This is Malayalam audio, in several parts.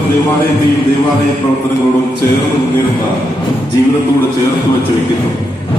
ബാല്യമുള്ള ദേവാലയത്തെയും ദേവാലയ പ്രവർത്തനങ്ങളോടും ചേർന്ന് നിന്നിരുന്ന ജീവിതത്തോട് ചേർത്ത് വെച്ച് വയ്ക്കുന്നു.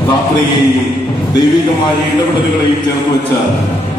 പ്രാർത്ഥനയെയും ദൈവികമായ ഇടപെടലുകളെയും ചേർത്ത് വെച്ച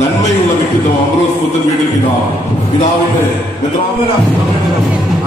നന്മയുള്ള വ്യക്തിത്വം അംബ്രോസ് പുത്തൻ വീട്ടിൽ പിതാവ് പിതാവിന്റെ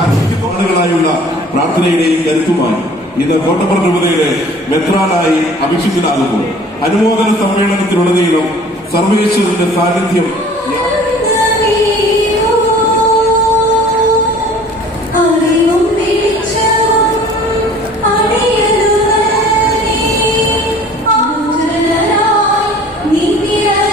ആരോഗ്യത്തോടുകളായുള്ള പ്രാർത്ഥനയുടെയും കരുത്തുമാണ് ഇത് കോട്ടപ്പുറം മെത്രാനായി അഭിഷിക്തനാകുമ്പോൾ അനുമോദന സമ്മേളനത്തിലുടനീളം സർവേശ്വരന്റെ സാന്നിധ്യം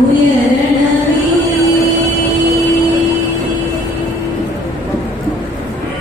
നീയാൻ ഉയരണമേ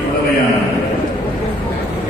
ഉടമയാണ്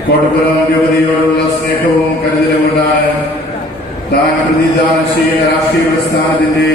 കോട്ടപ്പുറം യുവതിയോടുള്ള സ്നേഹവും കരുതലുമുണ്ടായ കൊണ്ടാണ് താൻ പ്രതിദാനശീല രാഷ്ട്രീയ പ്രസ്ഥാനത്തിന്റെ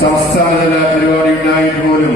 സംസ്ഥാനതല പരിപാടി ഉണ്ടായിട്ട് പോലും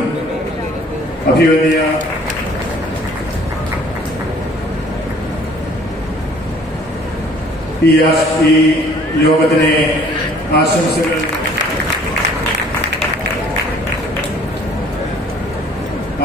അഭിവന്യ ഈ ലോകത്തിനെ ആശംസകൾ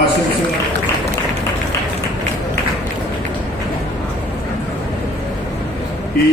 ആശംസകൾ. ഈ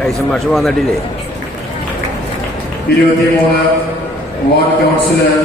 കൈസം മാഷ് വന്നിട്ടില്ലേ? ഇരുപത്തിമൂന്ന് ward councillor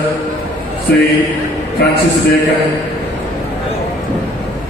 Shri Francis Bacon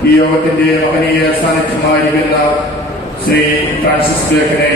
ഈ യോഗത്തിന്റെ മഹനീയ സാന്നിധ്യമായിരിക്കുന്ന ശ്രീ ഫ്രാൻസിസ് ബേക്കിനെ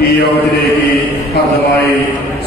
ഈ യോഗത്തിലേക്ക് ഹർദ്ദമായി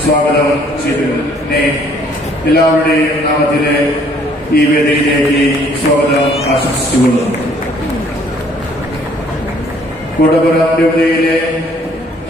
സ്വാഗതം ചെയ്തിരുന്നു എല്ലാവരുടെയും നാമത്തിൽ ഈ വേദിയിലേക്ക് സ്വാഗതം ആശംസിച്ചുകൊള്ളുന്നു. കോട്ടപ്പുറം രൂപതയിലെ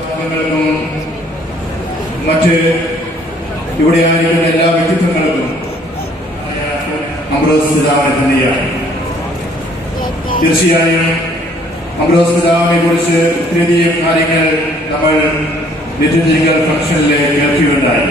അംഗങ്ങൾക്കും മറ്റ് ഇവിടെ ആയിരിക്കുന്ന എല്ലാ വ്യക്തിത്വങ്ങൾക്കും അമ്രോസ് പിതാവിനെ തന്നെയാണ് തീർച്ചയായും അമ്രോസ് പിതാവിനെ കുറിച്ച് ഒത്തിരിയധികം കാര്യങ്ങൾ നമ്മൾ ലിറ്റർജിക്കൽ ഫംഗ്ഷനിൽ കേൾക്കുകയുണ്ടായി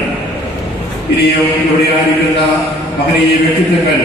ഇനിയും ഇവിടെ ആയിരിക്കുന്ന മഹനീയ വ്യക്തിത്വങ്ങൾ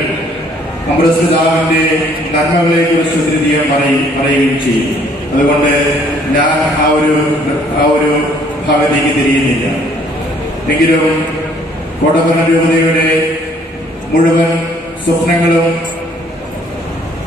അമ്രോസ് പിതാവിന്റെ നന്മകളെ കുറിച്ച് ഒത്തിരിയധികം പറയും പറയുകയും ചെയ്യും. അതുകൊണ്ട് ഞാൻ ആ ഒരു ആ ഒരു ഭാഗത്തേക്ക് തിരിയുന്നില്ല. എങ്കിലും കോടഭരണരൂപതയുടെ രൂപതയുടെ മുഴുവൻ സ്വപ്നങ്ങളും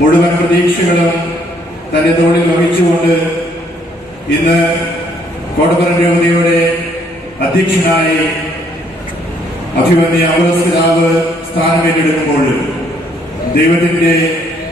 മുഴുവൻ പ്രതീക്ഷകളും തന്റെ തോളിൽ വഹിച്ചുകൊണ്ട് ഇന്ന് കോട്ടപ്പുറം രൂപതയുടെ അധ്യക്ഷനായി അഭിമന്യ അമരസ്പിതാവ് സ്ഥാനമേറ്റെടുക്കുമ്പോൾ ദൈവത്തിന്റെ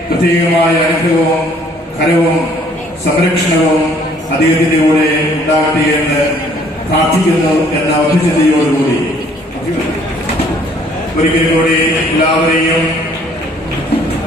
പ്രത്യേകമായ അനുഗ്രഹവും കരവും സംരക്ഷണവും അദ്ദേഹത്തിന്റെ കൂടെ ഉണ്ടാകട്ടെ എന്ന് പ്രാർത്ഥിക്കുന്നു എന്ന അഭിചിന്തയോടുകൂടി ഒരിക്കൽ കൂടി എല്ലാവരെയും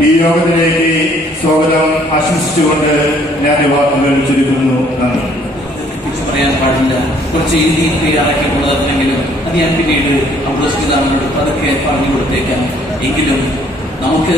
ഈ യോഗത്തിലേക്ക് സ്വാഗതം ആശംസിച്ചുകൊണ്ട് ഞാൻ വാക്കുകൾ ചുരുക്കുന്നു നന്ദി. പറയാൻ പാടില്ല. കുറച്ച് എഴുതി തയ്യാറാക്കി അത് ഞാൻ പിന്നീട് അംബ്രോസ് പിതാവിനോട് പതുക്കെ പറഞ്ഞു കൊടുത്തേക്കാം. എങ്കിലും നമുക്ക്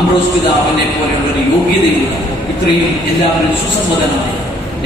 അംബ്രോസ് പിതാവിനെ പോലെയുള്ള ഒരു യോഗ്യതയില്ല. ഇത്രയും എല്ലാവരും സുസമ്മതനായി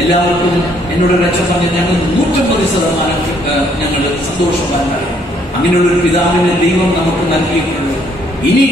എല്ലാവർക്കും എന്നോട് ഒരു പറഞ്ഞ ഞങ്ങൾ നൂറ്റമ്പത് ശതമാനം ഞങ്ങൾ അങ്ങനെയുള്ള ഒരു പിതാവിനെ ദൈവം നമുക്ക് നൽകിയിട്ടുണ്ട് ഇനി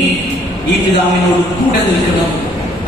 ഈ പിതാവിനോട് കൂടെ നിൽക്കണം.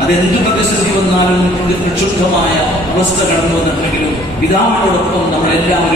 അതെന്ത് പ്രതിസന്ധി വന്നാലും പ്രക്ഷുബ്ധമായ അവസ്ഥ കടന്നു വന്നിട്ടുണ്ടെങ്കിലും പിതാവിനോടൊപ്പം നമ്മളെല്ലാവരും